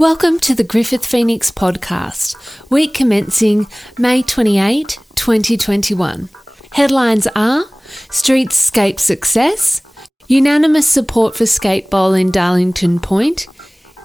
Welcome to the Griffith Phoenix podcast, week commencing May 28, 2021. Headlines are Streetscape success, unanimous support for skate bowl in Darlington Point,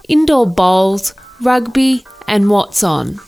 indoor bowls, rugby, and what's on.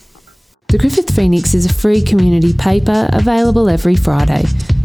The Griffith Phoenix is a free community paper available every Friday.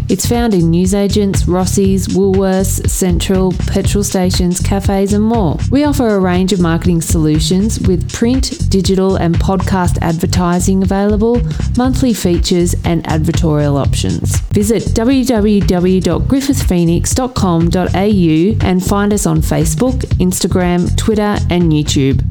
It's found in newsagents, Rossies, Woolworths, Central, petrol stations, cafes, and more. We offer a range of marketing solutions with print, digital, and podcast advertising available, monthly features, and advertorial options. Visit www.griffithphoenix.com.au and find us on Facebook, Instagram, Twitter, and YouTube.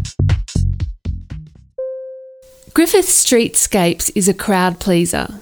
Griffith Streetscapes is a crowd pleaser.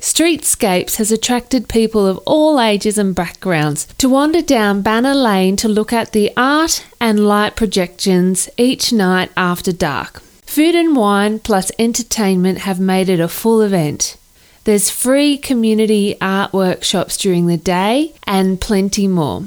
Streetscapes has attracted people of all ages and backgrounds to wander down Banna Lane to look at the art and light projections each night after dark. Food and wine plus entertainment have made it a full event. There's free community art workshops during the day and plenty more.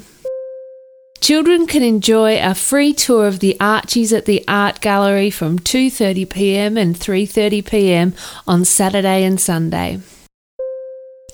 Children can enjoy a free tour of the Archies at the Art Gallery from 2:30 p.m. and 3:30 p.m. on Saturday and Sunday.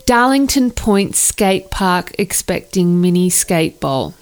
Darlington Point Skate Park expecting mini skate bowl.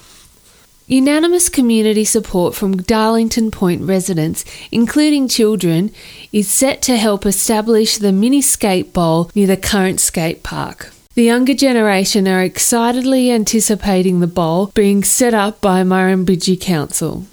Unanimous community support from Darlington Point residents, including children, is set to help establish the mini skate bowl near the current skate park. The younger generation are excitedly anticipating the bowl being set up by Murrumbidgee Council.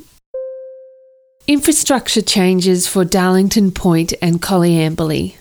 Infrastructure changes for Darlington Point and Coleambally.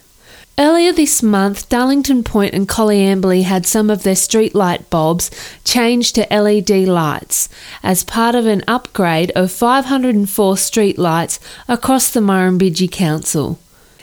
Earlier this month, Darlington Point and Coleambally had some of their streetlight bulbs changed to LED lights as part of an upgrade of 504 streetlights across the Murrumbidgee Council.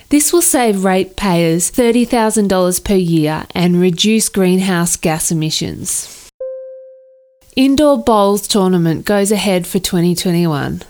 This will save ratepayers $30,000 per year and reduce greenhouse gas emissions. Indoor Bowls Tournament goes ahead for 2021.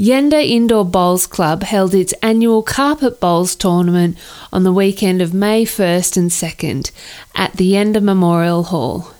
Yenda Indoor Bowls Club held its annual Carpet Bowls tournament on the weekend of May 1st and 2nd at the Yenda Memorial Hall.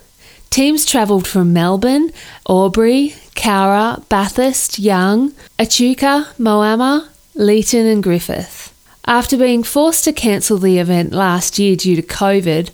Teams travelled from Melbourne, Albury, Cowra, Bathurst, Young, Echuca, Moama, Leeton, and Griffith. After being forced to cancel the event last year due to COVID,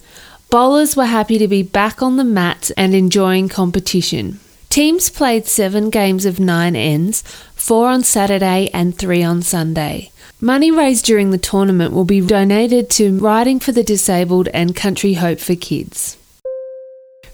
bowlers were happy to be back on the mats and enjoying competition. Teams played seven games of nine ends, four on Saturday and three on Sunday. Money raised during the tournament will be donated to Riding for the Disabled and Country Hope for Kids.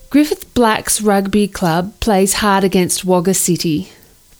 Griffith Blacks Rugby Club plays hard against Wagga City.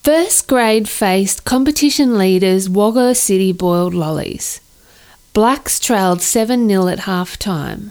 First grade faced competition leaders Wagga City Boiled Lollies. Blacks trailed 7 0 at half time.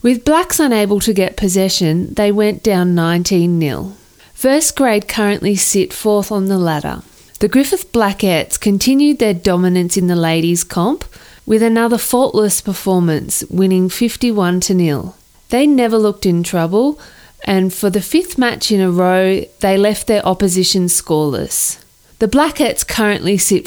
With Blacks unable to get possession, they went down 19 0. First grade currently sit fourth on the ladder. The Griffith Blackettes continued their dominance in the ladies' comp with another faultless performance, winning 51 to nil. They never looked in trouble, and for the fifth match in a row, they left their opposition scoreless. The Blackettes currently sit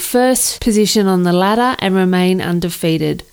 first position on the ladder and remain undefeated.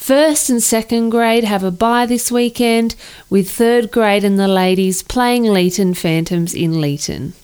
First and second grade have a bye this weekend, with third grade and the ladies playing Leeton Phantoms in Leeton.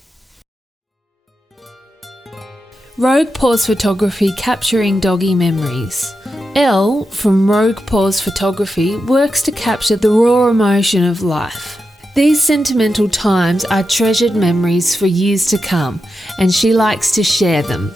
Rogue Paws Photography capturing doggy memories. Elle from Rogue Paws Photography works to capture the raw emotion of life. These sentimental times are treasured memories for years to come, and she likes to share them.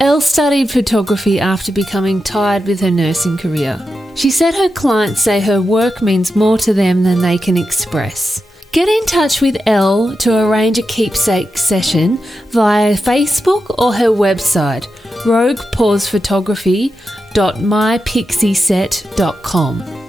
Elle studied photography after becoming tired with her nursing career. She said her clients say her work means more to them than they can express. Get in touch with Elle to arrange a keepsake session via Facebook or her website, roguepawsphotography.mypixieset.com.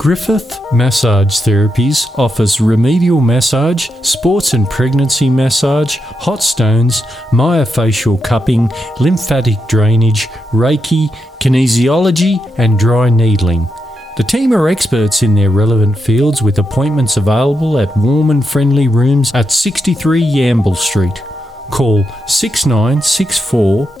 Griffith Massage Therapies offers remedial massage, sports and pregnancy massage, hot stones, myofascial cupping, lymphatic drainage, Reiki, kinesiology, and dry needling. The team are experts in their relevant fields with appointments available at warm and friendly rooms at 63 Yambil Street. Call 6964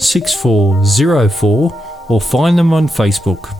6404 or find them on Facebook.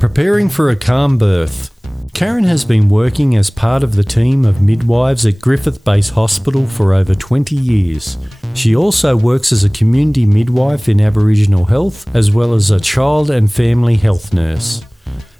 Preparing for a calm birth. Karen has been working as part of the team of midwives at Griffith Base Hospital for over 20 years. She also works as a community midwife in Aboriginal health as well as a child and family health nurse.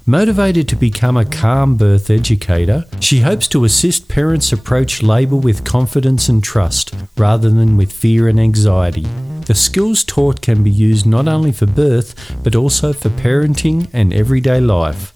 Motivated to become a calm birth educator, she hopes to assist parents approach labour with confidence and trust rather than with fear and anxiety. The skills taught can be used not only for birth but also for parenting and everyday life.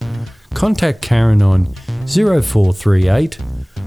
Contact Karen on 0438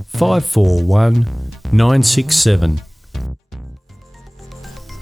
541 967.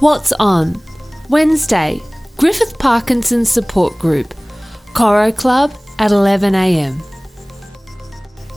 What's on? Wednesday, Griffith Parkinson Support Group, Coro Club at 11am.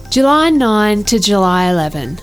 July 9 to July 11.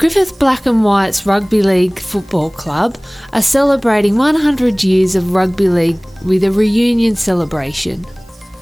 Griffith Black and Whites Rugby League Football Club are celebrating 100 years of rugby league with a reunion celebration.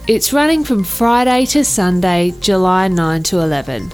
It's running from Friday to Sunday, July 9 to 11.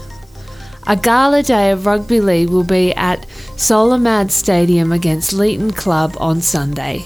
A gala day of rugby league will be at Solomad Stadium against Leeton Club on Sunday.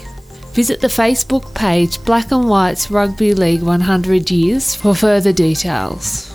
Visit the Facebook page Black and White's Rugby League 100 Years for further details.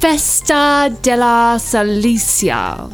Festa della Salsiccia,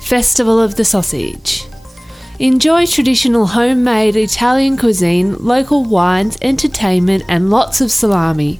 Festival of the Sausage. Enjoy traditional homemade Italian cuisine, local wines, entertainment, and lots of salami.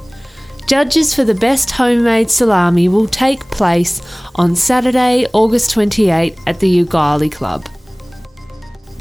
Judges for the best homemade salami will take place on Saturday, August 28 at the Yoogali Club.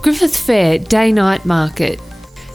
Griffith Fair Day Night Market.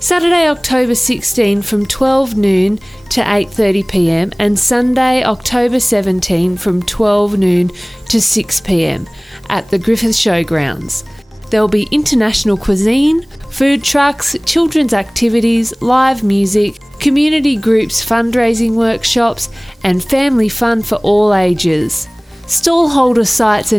Saturday, October 16 from 12 noon to 8:30 p.m. and Sunday, October 17 from 12 noon to 6 p.m. at the Griffith Showgrounds. There will be international cuisine, food trucks, children's activities, live music, community groups, fundraising workshops, and family fun for all ages. Stallholder sites are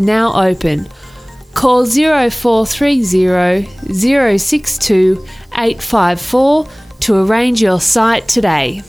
now open. Call 0430 062 854 to arrange your site today.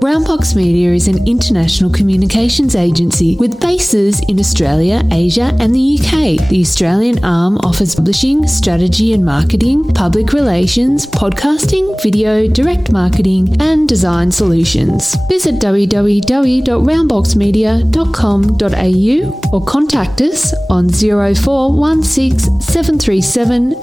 Brownbox Media is an international communications agency with bases in Australia, Asia, and the UK. The Australian arm offers publishing, strategy and marketing, public relations, podcasting, video, direct marketing, and design solutions. Visit www.roundboxmedia.com.au or contact us on 0416 737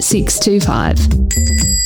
625.